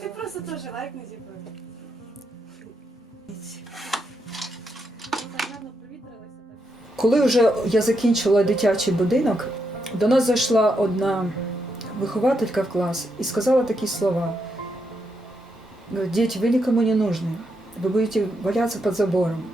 Ти просто теж лайкни, типу. Коли вже я закінчила дитячий будинок, до нас зайшла одна вихователька в клас і сказала такі слова. Говорит, Дети, вы никому не нужны. Вы будете валяться под забором.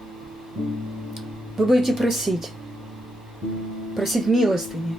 Вы будете просить. Просить милостыни.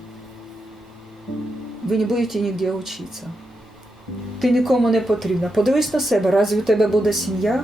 Ви не будете ніде учитися. Ти нікому не потрібна. Подивись на себе, разве у тебе буде сім'я?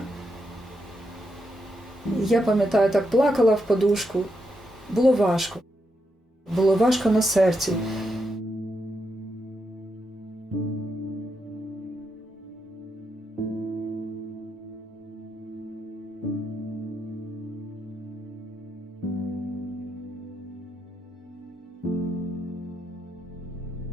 Я пам'ятаю, так плакала в подушку. Було важко. Було важко на серці.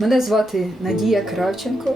Мене звати Надія Кравченко.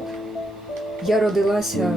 Я родилася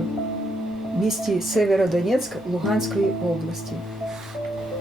в місті Северодонецьк Луганської області.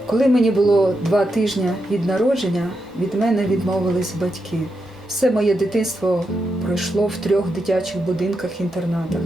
Коли мені було два тижні від народження, від мене відмовились батьки. Все моє дитинство пройшло в трьох дитячих будинках-інтернатах.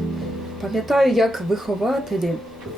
Пам'ятаю, як вихователі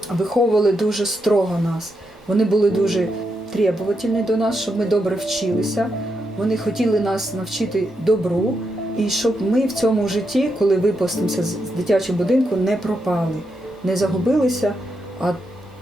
виховували дуже строго нас. Вони були дуже требовательні до нас, щоб ми добре вчилися. Вони хотіли нас навчити добру, і щоб ми в цьому житті, коли випустимося з дитячого будинку, не пропали, не загубилися, а,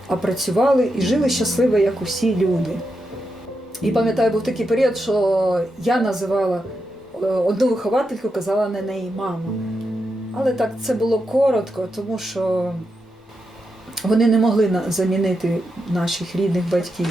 а працювали і жили щасливо, як усі люди. І пам'ятаю, був такий період, що я називала е, одну виховательку, казала на неї мама. Але так це було коротко, тому що вони не могли замінити наших рідних батьків.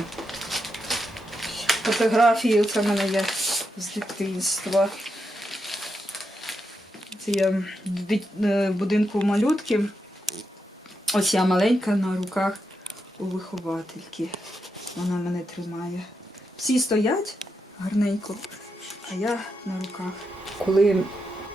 Фотографії це в мене є з дитинства. Це я в дит- е, будинку малютки. Ось я маленька на руках у виховательки. Вона мене тримає. Всі стоять гарненько, а я на руках. Коли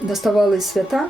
доставали свята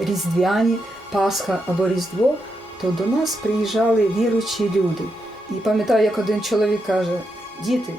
Різдвяні, Пасха або Різдво, то до нас приїжджали віруючі люди. І пам'ятаю, як один чоловік каже: діти,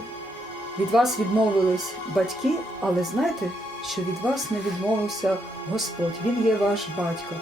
від вас відмовились батьки, але знайте, що від вас не відмовився Господь. Він є ваш батько.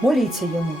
Моліться йому.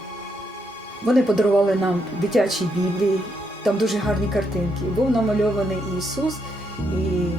Вони подарували нам дитячі біблії, там дуже гарні картинки. Був намальований Ісус, і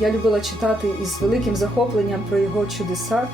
я любила читати із великим захопленням про його чудеса,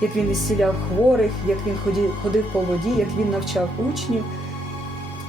як він ісціляв хворих, як він ходив, по воді, як він навчав учнів.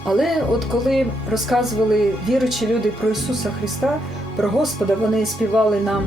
Але от коли розказували віруючі люди про Ісуса Христа, про Господа, вони співали нам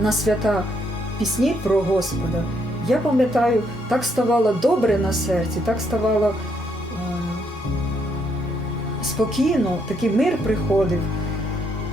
на свята пісні про Господа. Я пам'ятаю, так ставало добре на серці, так ставало е, спокійно, такий мир приходив.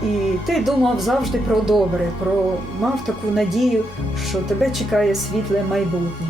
І ти думав завжди про добре, про мав таку надію, що тебе чекає світле майбутнє.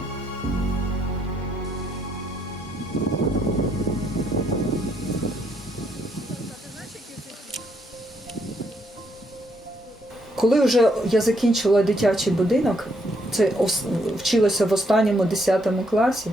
Коли вже я закінчила дитячий будинок, це ос- вчилася в останньому 10 класі,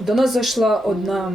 до нас зайшла одна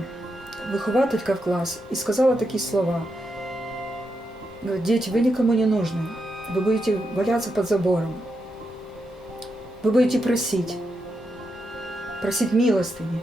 вихователька в клас і сказала такі слова. Говорит, Дети, вы никому не нужны. Вы будете валяться под забором. Вы будете просить. Просить милостыни.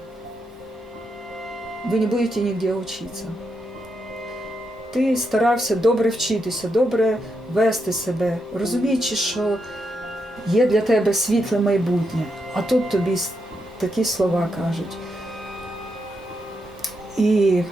Ви не будете ніде учитися. Ти старався добре вчитися, добре вести себе, розуміючи, що є для тебе світле майбутнє, а тут тобі такі слова кажуть. І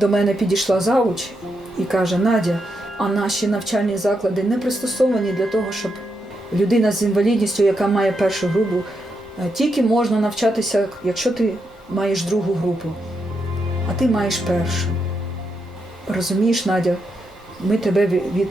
до мене підійшла завуч і каже: Надя, а наші навчальні заклади не пристосовані для того, щоб людина з інвалідністю, яка має першу групу, е, тільки можна навчатися, якщо ти маєш другу групу, а ти маєш першу. Розумієш, Надя, ми тебе від,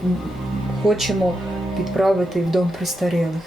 хочемо відправити в дом престарілих.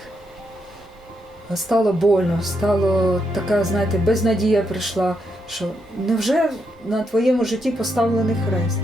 Стало больно, стало така, знаєте, безнадія прийшла, що невже на твоєму житті поставлений хрест?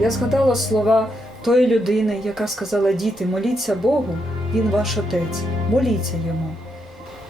Я згадала слова тої людини, яка сказала: діти, моліться Богу, Він ваш отець, моліться йому.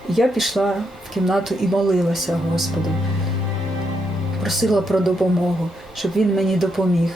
Я пішла в кімнату і молилася Господу. Просила про допомогу, щоб він мені допоміг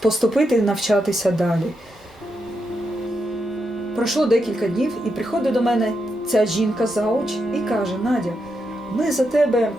поступити і навчатися далі. Пройшло декілька днів, і приходить до мене ця жінка зауч і каже: Надя, ми за тебе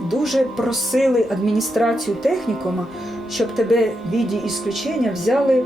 дуже просили адміністрацію технікума, щоб тебе в віді ісключення взяли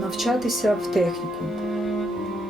навчатися в технікум.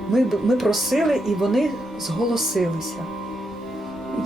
Ми, ми просили, і вони зголосилися.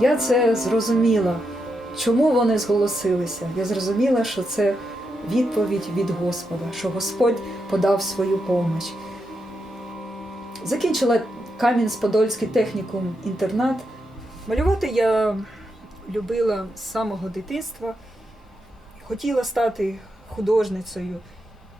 Я це зрозуміла. Чому вони зголосилися? Я зрозуміла, що це відповідь від Господа, що Господь подав свою поміч. Закінчила Кам'янськ-Подольський технікум інтернат. Малювати я любила з самого дитинства. Хотіла стати художницею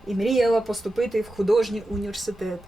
і мріяла поступити в художній університет.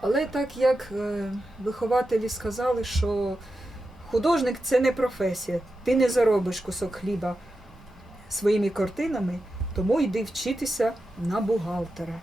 Але так як е, вихователі сказали, що художник це не професія, ти не заробиш кусок хліба своїми картинами, тому йди вчитися на бухгалтера.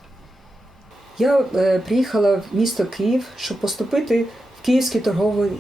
Я е, приїхала в місто Київ, щоб поступити в Київський торговий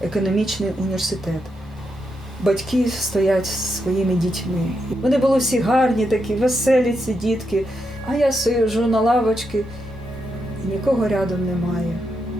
економічний університет. Батьки стоять зі своїми дітьми. Вони були всі гарні, такі веселі ці дітки. А я сиджу на лавочці, нікого рядом немає.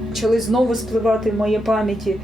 Почали знову спливати в моїй пам'яті.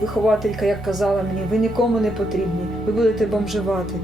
Вихователька, як казала мені, ви нікому не потрібні, ви будете бомжувати.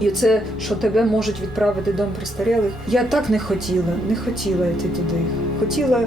І це, що тебе можуть відправити дом престарілих, я так не хотіла, не хотіла йти туди. Хотіла,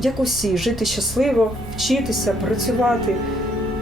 як усі, жити щасливо, вчитися, працювати.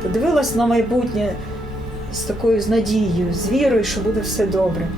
Дивилась на майбутнє з такою з надією, з вірою, що буде все добре.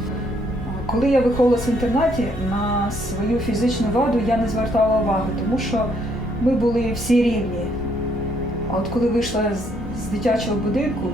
Коли я виховувалася в інтернаті, на свою фізичну ваду я не звертала уваги, тому що ми були всі рівні. А от коли вийшла з, дитячого будинку,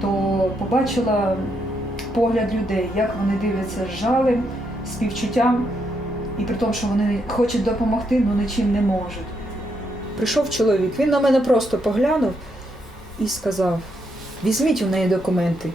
то побачила погляд людей, як вони дивляться з жалем, співчуттям, і при тому, що вони хочуть допомогти, але нічим не можуть. Прийшов чоловік, він на мене просто поглянув і сказав: візьміть у неї документи,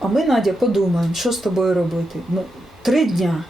а ми, Надя, подумаємо, що з тобою робити. Ну, три дня.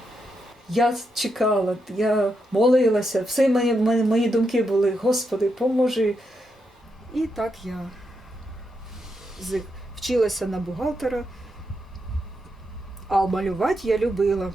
Я чекала, я молилася, всі мої, мої, мої думки були, Господи, поможи. І так я вчилася на бухгалтера, а малювати я любила.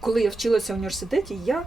Коли я вчилася в університеті, я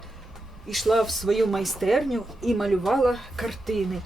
йшла в свою майстерню і малювала картини.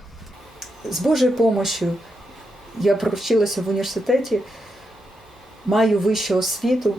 З Божою допомогою я провчилася в університеті, маю вищу освіту.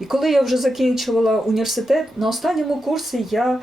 І коли я вже закінчувала університет, на останньому курсі я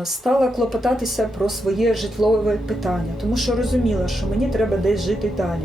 е, стала клопотатися про своє житлове питання, тому що розуміла, що мені треба десь жити далі.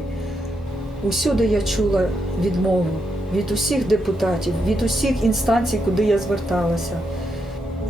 Усюди я чула відмову від усіх депутатів, від усіх інстанцій, куди я зверталася.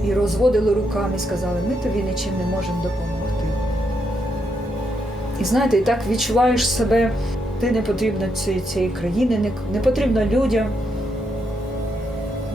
І розводили руками сказали, ми тобі нічим не можемо допомогти. І знаєте, і так відчуваєш себе, ти не потрібна цієї, цієї країни, не, не потрібна людям,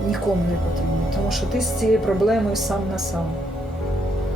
нікому не потрібно, тому що ти з цією проблемою сам на сам.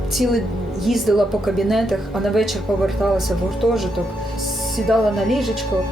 Цілий їздила по кабінетах, а на вечір поверталася в гуртожиток, сідала на ліжечко,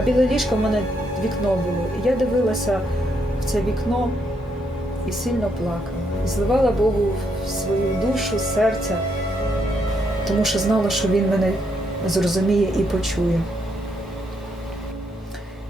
а біля ліжка в мене вікно було. І я дивилася в це вікно і сильно плакала. І зливала Богу свою душу, серце, тому що знала, що Він мене зрозуміє і почує.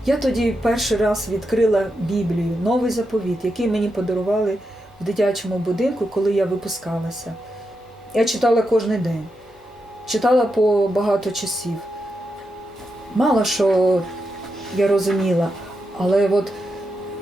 Я тоді перший раз відкрила Біблію, новий заповіт, який мені подарували в дитячому будинку, коли я випускалася. Я читала кожен день, читала по багато часів. Мало що я розуміла, але от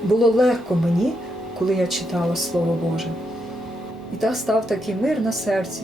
було легко мені, коли я читала Слово Боже. І так став такий мир на серці.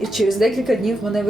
І через декілька днів мене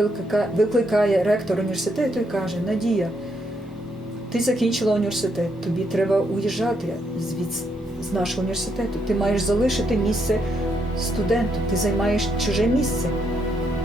викликає ректор університету і каже: Надія, ти закінчила університет, тобі треба уїжджати звідси з нашого університету. Ти маєш залишити місце студенту, ти займаєш чуже місце.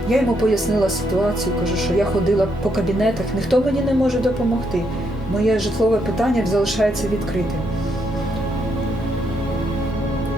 Я йому пояснила ситуацію, кажу, що я ходила по кабінетах, ніхто мені не може допомогти. Моє житлове питання залишається відкритим.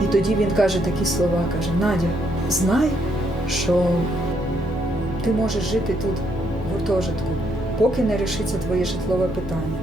І тоді він каже такі слова: каже: Надя, знай, що ти можеш жити тут в гуртожитку, поки не рішиться твоє житлове питання.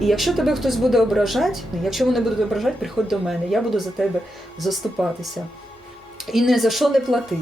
І якщо тебе хтось буде ображати, ну, якщо вони будуть ображати, приходь до мене, я буду за тебе заступатися. І ні за що не плати.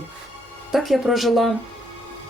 Так я прожила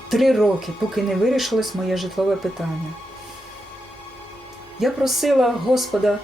три роки, поки не вирішилось моє житлове питання. Я просила Господа,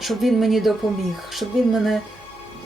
щоб Він мені допоміг, щоб Він мене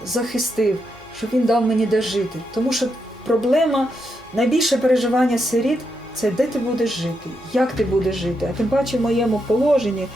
захистив, щоб Він дав мені де жити. Тому що проблема, найбільше переживання сиріт це де ти будеш жити, як ти будеш жити. А тим паче в моєму положенні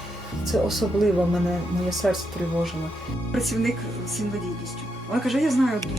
це особливо мене, моє серце тривожило. Працівник з інвалідністю. Вона каже, я знаю одну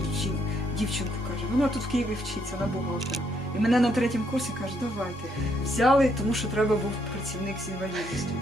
дівчинку, каже, вона тут в Києві вчиться на бухгалтера. І мене на третьому курсі каже, давайте. Взяли, тому що треба був працівник з інвалідністю.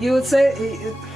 І оце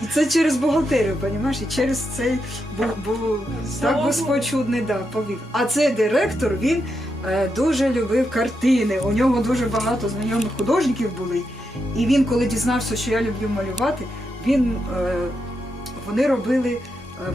і, це через бухгалтерію, розумієш? І через цей був, був так Господь чудний да, повів. А цей директор він е, дуже любив картини. У нього дуже багато знайомих художників були. І він, коли дізнався, що я люблю малювати, він, е, вони робили е,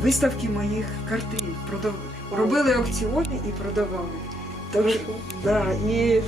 виставки моїх картин, продав... робили аукціони і продавали. Тож, да, і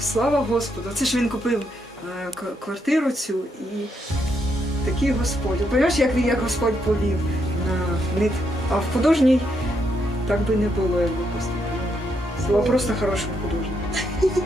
слава Господу, це ж він купив е, квартиру цю і такий Господь. Пам'ятаєш, як, він- як Господь повів а в художній так би не було, якби поступив. Слава просто хорошим художником.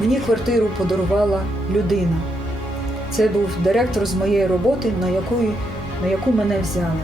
Мені квартиру подарувала людина. Це був директор з моєї роботи, на яку, на яку мене взяли.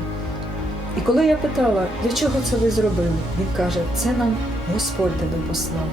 І коли я питала, для чого це ви зробили, він каже, це нам Господь тебе послав.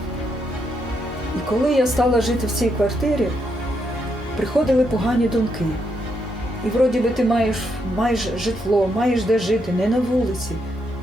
І коли я стала жити в цій квартирі, приходили погані думки. І вроді би ти маєш, маєш житло, маєш де жити, не на вулиці.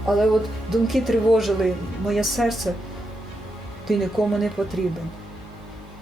Але от думки тривожили моє серце, ти нікому не потрібен.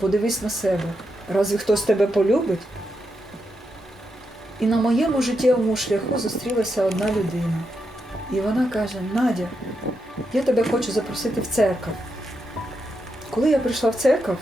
Подивись на себе. Разве хтось тебе полюбить? І на моєму життєвому шляху зустрілася одна людина. І вона каже: Надя, я тебе хочу запросити в церкву. Коли я прийшла в церкву,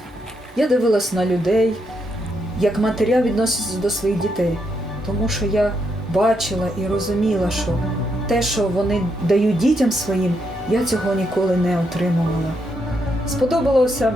я дивилась на людей, як матеря відносяться до своїх дітей, тому що я бачила і розуміла, що те, що вони дають дітям своїм, я цього ніколи не отримувала. Сподобалося,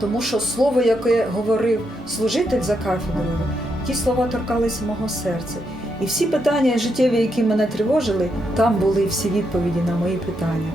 тому що слово, яке говорив служитель за кафедрою, ті слова торкалися мого серця. І всі питання життєві, які мене тривожили, там були всі відповіді на мої питання.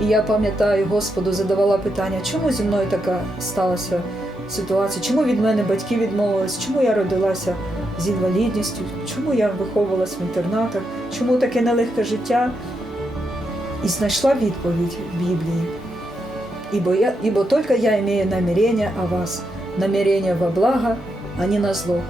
І я пам'ятаю, Господу задавала питання, чому зі мною така сталася ситуація, чому від мене батьки відмовились, чому я родилася з інвалідністю, чому я виховувалась в інтернатах, чому таке нелегке життя. І знайшла відповідь в Біблії. Ибо, я, ибо только я имею намерение о вас, намерение во благо, а не на зло,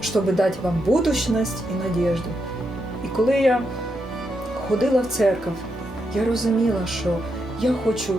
чтобы дать вам будущность і надежду. І коли я ходила в церкву, я розуміла, що я хочу,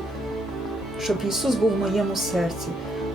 щоб Ісус був в моєму серці.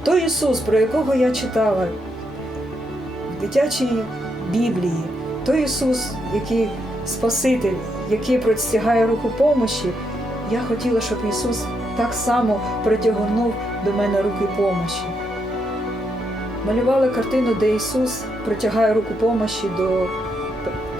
Той Ісус, про якого я читала в дитячій Біблії, той Ісус, який Спаситель, який простягає руку помощі, я хотіла, щоб Ісус так само притягнув до мене руки помощі. Малювала картину, де Ісус протягає руку помощі до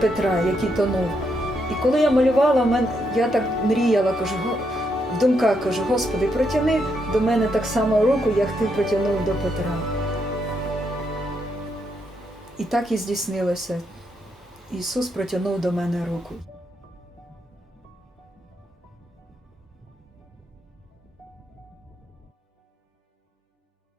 Петра, який тонув. І коли я малювала, я так мріяла, кажу, «Го- в думках кажу, Господи, протягни до мене так само руку, як ти протягнув до Петра. І так і здійснилося. Ісус протягнув до мене руку.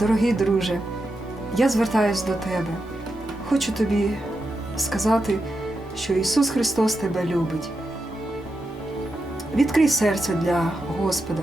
Дорогий друже, я звертаюсь до тебе. Хочу тобі сказати, що Ісус Христос тебе любить. Відкрий серце для Господа.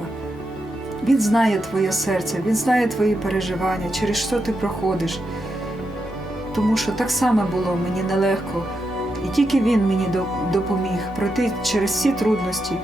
Він знає твоє серце, Він знає твої переживання, через що ти проходиш. Тому що так само було мені нелегко, і тільки Він мені допоміг пройти через всі трудності,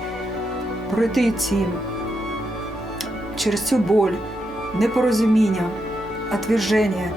пройти ці, через цю боль, непорозуміння, отверження.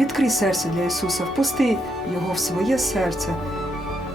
Відкрий серце для Ісуса, впусти Його в своє серце.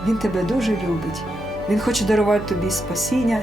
Він тебе дуже любить. Він хоче дарувати тобі спасіння,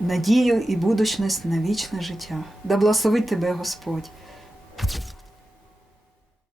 надію і будучність на вічне життя. Да благословить тебе Господь.